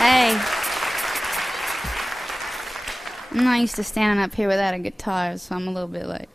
Hey. I'm not used to standing up here without a guitar, so I'm a little bit like.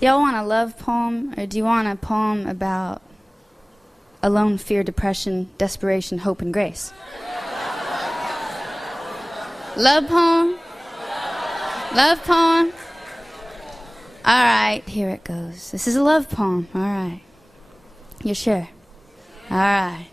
Y'all want a love poem, or do you want a poem about alone, fear, depression, desperation, hope, and grace? love poem? Love poem? All right, here it goes. This is a love poem. All right. You sure? All right.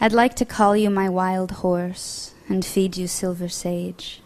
I'd like to call you my wild horse and feed you silver sage.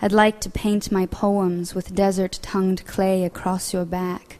I'd like to paint my poems with desert tongued clay across your back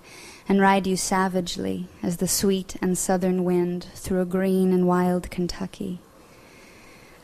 and ride you savagely as the sweet and southern wind through a green and wild Kentucky.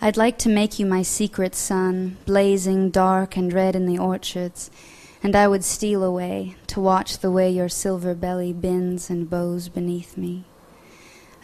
I'd like to make you my secret sun, blazing dark and red in the orchards, and I would steal away to watch the way your silver belly bends and bows beneath me.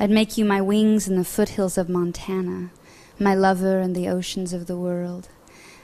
I'd make you my wings in the foothills of Montana, my lover in the oceans of the world.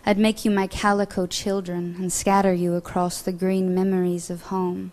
I'd make you my calico children and scatter you across the green memories of home.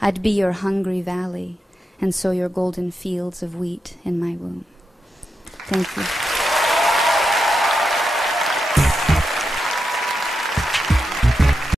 I'd be your hungry valley and sow your golden fields of wheat in my womb. Thank you.